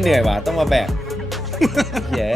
เหนื่อยว่ะต้องมาแบกเย้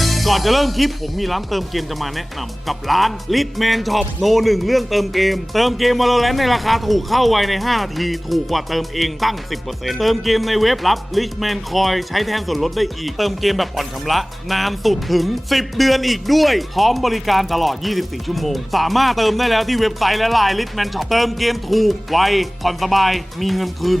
ก่อนจะเริ่มคลิปผมมีร้านเติมเกมจะมาแนะนำกับร้าน l i t Man Shop No 1เรื่องเติมเกม เติมเกม Valorant ในราคาถูกเข้าไวใน 5 นาที ถูกกว่าเติมเองตั้ง 10%เติมเกมในเว็บรับ Rich Man Coin ใช้แทนส่วนลดได้อีก เติมเกมแบบผ่อนชำระ นานสุดถึง 10 เดือนอีกด้วย พร้อมบริการตลอด 24 ชั่วโมง สามารถเติมได้แล้วที่เว็บไซต์และไลน์ Rich Man Shop เติมเกมถูกไวผ่อนสบายมีเงินคืน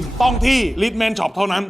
ต้องที่ Rich Man Shop เท่านั้น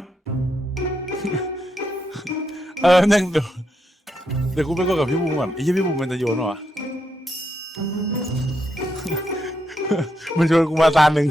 เออนั่งเดี๋ยวเดี๋ยวกูไปกดกับพี่บูมก่อนไอ้ยี่พี่บูมมันจะโยนเหรอวะมันชวนกูมาตาหนึ่ง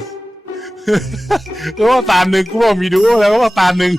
ก็ว่าตาหนึ่งกูบอกมีดูโอแล้วก็ว่าตาหนึ่ง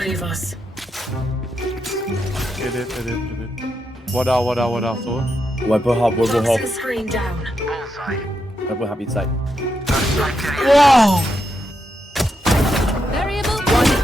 Leave us. เอเดเอเดเอเดวอดาววอดาววอดาวโซ่ไวเปอร์ฮอปไวเปอร์ฮอป Toxin screen down. ไวเป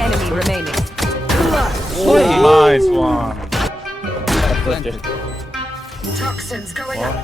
enemy remaining. โอ้ย nice one Toxins going up.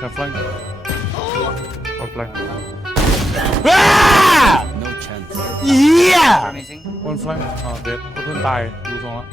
can flank on flank No chance. เหี้ย Amazing. on flank อ๋อเด็ดเพื่อนตายดูทรงละ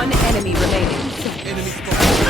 One enemy remaining. Reloading.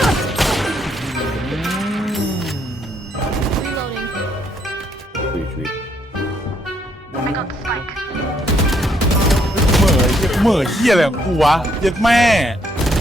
เหม่อเหี้ยเหม่อเหี้ยอะไรของกูวะเหี้ย็ดแม่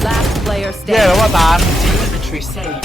Last player แย่แล้ว standing. ว่าตาล Telemetry saved.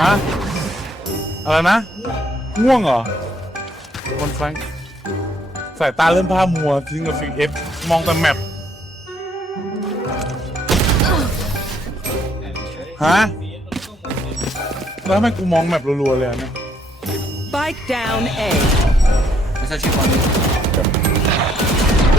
ฮะอะไรนะ ง่วงเหรอคนแฟงสายตาเริ่มผ้ามัวทิ้งกับฟิกเอฟมองแต่แมปฮะแล้วทำไมกูมองแมปรัวๆเลยอะเนี่ย Spike down A. Let's actually one.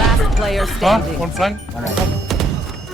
Last player ฮะ standing. คนแฟง Alright.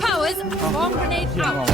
Powers. Bomb grenade เหี้ยมอง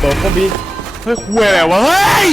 โดนก็บีเฮ้ยคุยอะไรวะ เฮ้ย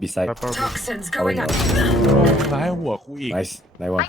บีไซด์ Toxins เอาไว้ going หน่อย up. ร้ายหัวกูอีกไนส์ไนวัน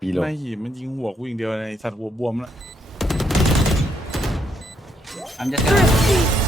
บีโลนายหีบมันยิงหัวกูอย่างเดียวในสัตว์หัวบวมแล้ว I'm just gonna.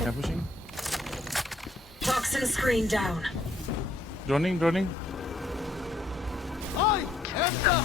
แค่ pushing Toxin screen down. droning droning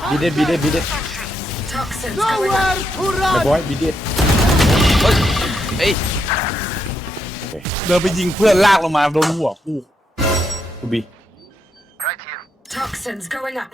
บีเด็ดบีเด็ดบีเด็ด Toxins going up. ไอ้บอยบีเด็ด เดินไปยิงเพื่อนลากลงมาโดนหัวกู กูบี Toxins going up.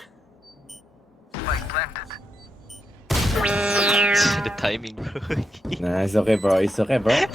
the timing, bro. nah, it's okay, bro. It's okay, bro.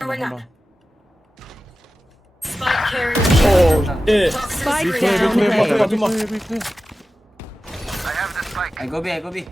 We're not. Spike carrier. Oh, shit. Spike down. I have the spike. I go B, I go B.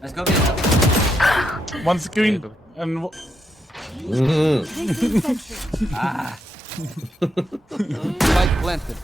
Let's go B. Let's go. One screen and. Mm. ah. spike planted.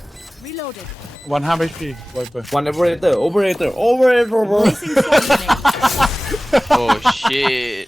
Reloaded. one half HP wiper one operator operator operator bro oh shit.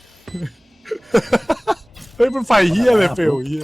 เฮ้ยมันไฟเฮียอะไรเฟลเฮีย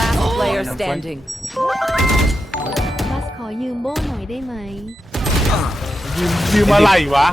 Last player standing. บัสขอยืมโบ้หน่อยได้ไหม ยืมยืมอะไรวะ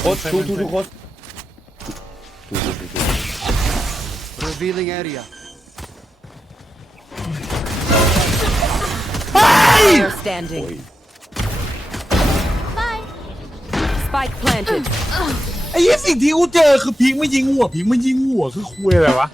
โค้ชทูทูทูโค้ชทูทูทูทู Revealing area. Player standing. โอ้ย Spike planted. ไอ้เหี้ยสิ่งที่กูเจอคือพิงไม่ยิงหัวพิงไม่ยิงหัวคือคุยอะไรวะ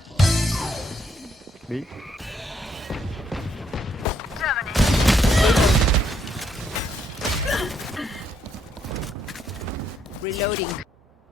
Reloading.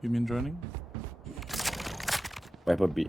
you mean droning ไวเปอร์บี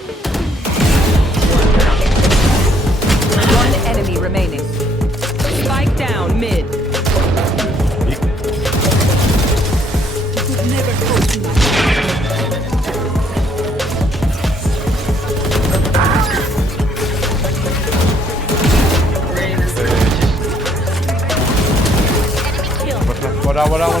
down, one.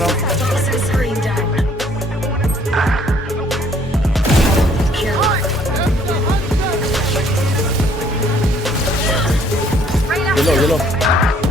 Yellow, yellow.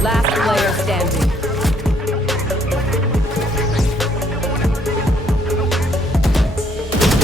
Last player standing.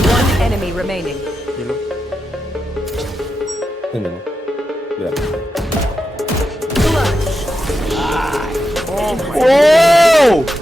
One enemy remaining. Yellow. No. Yeah. Clutch. Ah. Oh!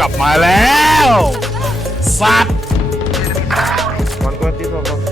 กลับมาแล้วสัตว์ One twenty for one.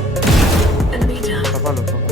Papa look. Papa.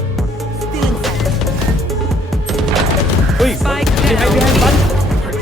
เฮ้ย Spike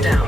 down.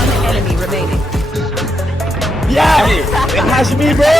One enemy remaining. ยา Catch me bro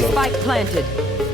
Fight Spike planted.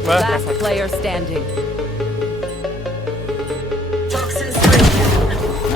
Last player standing.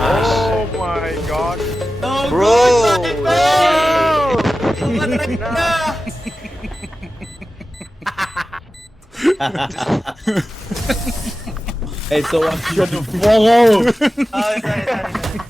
Oh my god. No, Bro. Good, hey, so I'm sure to follow. oh, sorry, sorry, sorry.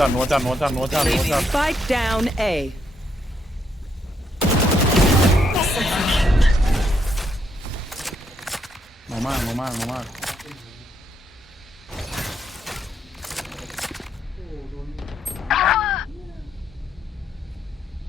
down, north down, north down, north down, north down. Spike down A. Normal, normal, normal.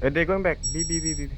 Uh, they're going back. B, B, B, B. B.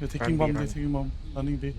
They're taking bomb, they're taking bomb. Running B.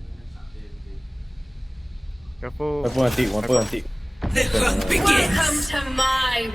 Careful. Careful, antique. One point, antique. The hunt begins. Welcome to my.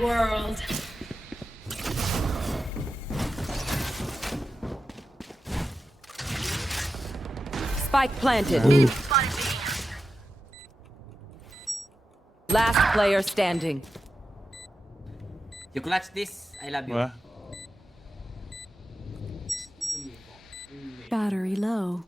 Spike planted. Ooh. Last player standing. You clutch this. I love you. Battery low.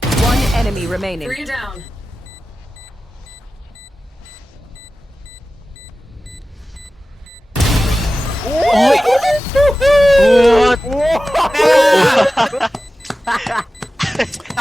One enemy remaining. Three down.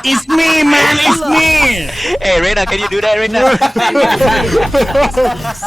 It's me man it's me. Hey Reina can you do that Reina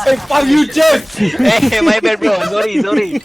Hey fuck you Jeff. Hey my bad bro. Sorry sorry.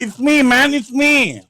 It's me man it's me.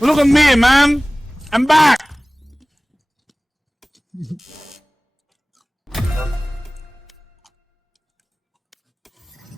Look at me man. I'm back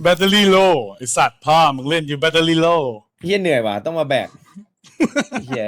Battery low ไอสัตว์พ่อมึงเล่นอยู่ Battery low เฮียเหนื่อยว่ะต้องมาแบกเฮีย